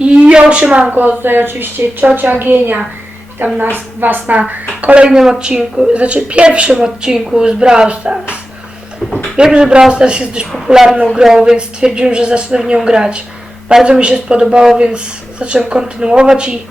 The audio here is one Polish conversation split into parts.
Jo, siemanko, tutaj oczywiście ciocia Gienia. Witam nas, was na kolejnym odcinku, znaczy pierwszym odcinku z Brawl Stars. Wiem, że Brawl Stars jest dość popularną grą, więc stwierdziłem, że zacznę w nią grać. Bardzo mi się spodobało, więc zacząłem kontynuować i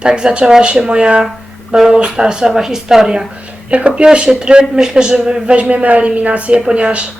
tak zaczęła się moja Brawl Starsowa historia. Jako pierwszy tryb myślę, że weźmiemy eliminację, ponieważ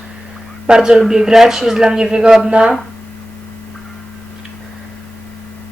bardzo lubię grać, jest dla mnie wygodna.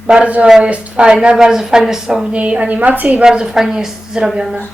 Bardzo jest fajna, bardzo fajne są w niej animacje i bardzo fajnie jest zrobiona.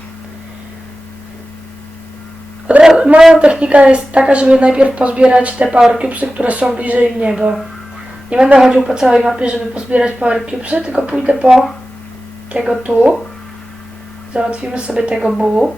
Moja technika jest taka, żeby najpierw pozbierać te power cubesy, które są bliżej niego. Nie będę chodził po całej mapie, żeby pozbierać power cubesy, tylko pójdę po tego tu. Załatwimy sobie tego bu.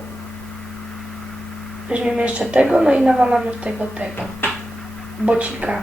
Weźmiemy jeszcze tego, no i nawalamy tego tego. Bocika.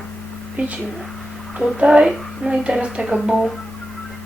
Widzimy. Tutaj, no i teraz tego bu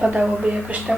padałoby jakoś tam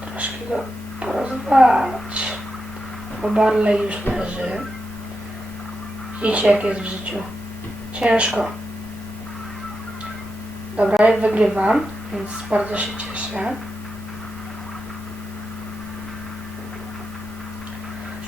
troszkę go porozwalać. Bo Barley już leży. Widzicie jak jest w życiu. Ciężko. Dobra, ja wygrywam, więc bardzo się cieszę.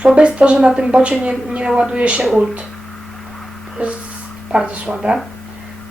Słabe jest to, że na tym bocie nie, nie ładuje się ult. To jest bardzo słabe.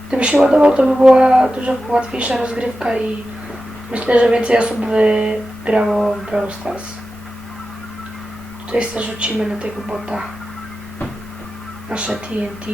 Gdyby się ładował, to by była dużo łatwiejsza rozgrywka i myślę, że więcej osób by grało w Brawl Stars. Tutaj sobie rzucimy na tego bota nasze TNT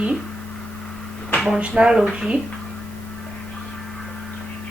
bądź na ludzi.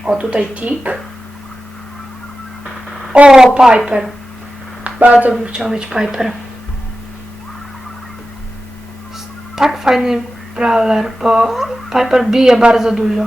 O, tutaj Tick. O, Piper. Bardzo bym chciał mieć Piper. Jest tak fajny brawler, bo Piper bije bardzo dużo.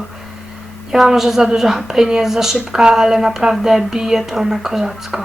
Nie ma może za dużo HP nie jest za szybka, ale naprawdę bije to na kozacko.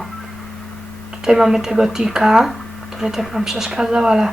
Tutaj mamy tego Tika, który tak nam przeszkadzał, ale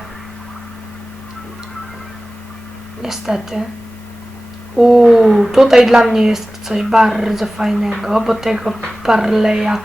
niestety. Uuu, tutaj dla mnie jest coś bardzo fajnego, bo tego Parleya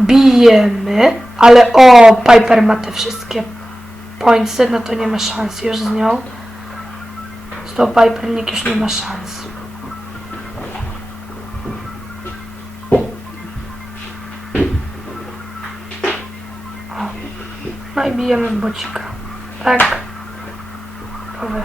bijemy, ale o, Piper ma te wszystkie pointsy, no to nie ma szans już z nią. Tą Piper już nie ma szans. No i bijemy bocika. Tak. Powie.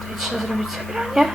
Tutaj trzeba zrobić zagranie.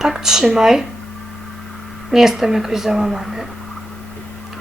Tak trzymaj. Nie jestem jakoś załamany.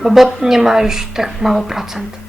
Bo bot nie ma już tak mało procent.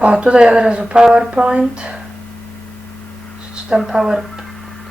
O, tutaj od razu PowerPoint. Czy tam Power...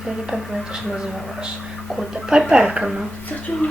Ja nie pamiętam jak to się nazywało aż. Kurde, Piperka no. Co tu nie...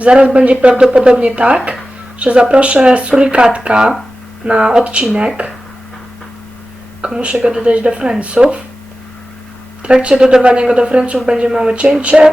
Zaraz będzie prawdopodobnie tak, że zaproszę Surikatka na odcinek. Tylko muszę go dodać do Friendsów. W trakcie dodawania go do Friendsów będzie małe cięcie.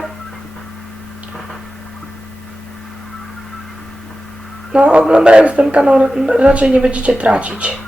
No, oglądając ten kanał raczej nie będziecie tracić,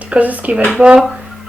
tylko zyskiwać, bo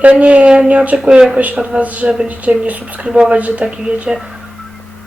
ja nie, nie oczekuję jakoś od Was, że będziecie mnie subskrybować, że taki wiecie,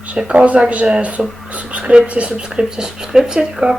że kozak, że sub, subskrypcje, subskrypcje, subskrypcje, tylko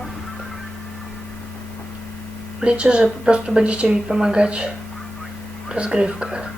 liczę, że po prostu będziecie mi pomagać w rozgrywkach.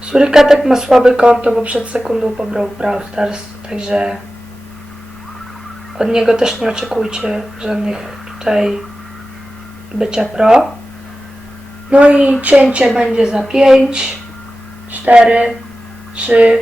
Surikatek ma słabe konto, bo przed sekundą pobrał Brawl Stars, także od niego też nie oczekujcie żadnych tutaj bycia pro. No i cięcie będzie za 5, 4, 3,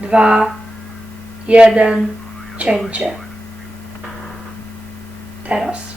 2, jeden cięcie. Teraz.